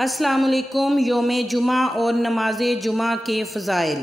अस्सलाम योम जुमा और नमाज़ जुमा के फ़ज़ाइल।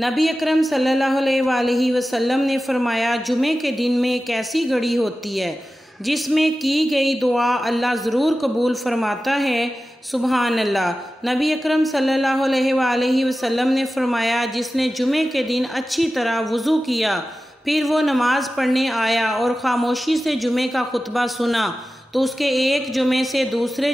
नबी अकरम सल्लल्लाहु अलैहि वसल्लम ने फरमाया, जुमे के दिन में एक ऐसी घड़ी होती है जिसमें की गई दुआ अल्लाह ज़रूर कबूल फरमाता है। सुबहान अल्लाह नबी अकरम सल्लल्लाहु अलैहि वसल्लम ने फरमाया, जिसने जुमे के दिन अच्छी तरह वज़ू किया, फिर वो नमाज़ पढ़ने आया और ख़ामोशी से जुमे का खुतबा सुना। तो उसके एक जुमे से दूसरे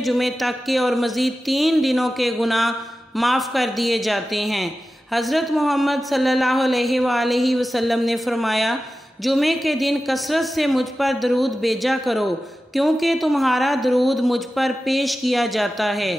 जुमे तक के और मज़ीद तीन दिनों के गुनाह माफ़ कर दिए जाते हैं। हज़रत मोहम्मद सल्लल्लाहु अलैहि वसल्लम ने फरमाया, जुमे के दिन कसरत से मुझ पर दरूद भेजा करो, क्योंकि तुम्हारा दरूद मुझ पर पेश किया जाता है।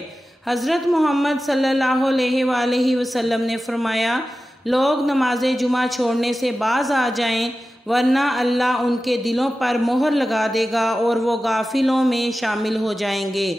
हज़रत मोहम्मद सल्लल्लाहु अलैहि ने फरमाया, लोग नमाज़ जुमा छोड़ने से बाज आ जाएँ वरना अल्लाह उनके दिलों पर मोहर लगा देगा और वो गाफिलों में शामिल हो जाएँगे।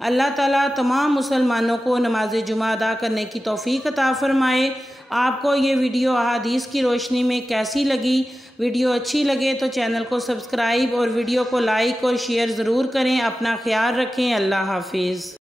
अल्लाह ताला तमाम मुसलमानों को नमाज़ जुमा अदा करने की तौफीक अता फ़रमाए। आपको ये वीडियो अहादीस की रोशनी में कैसी लगी? वीडियो अच्छी लगे तो चैनल को सब्सक्राइब और वीडियो को लाइक और शेयर ज़रूर करें। अपना ख्याल रखें। अल्लाह हाफिज़।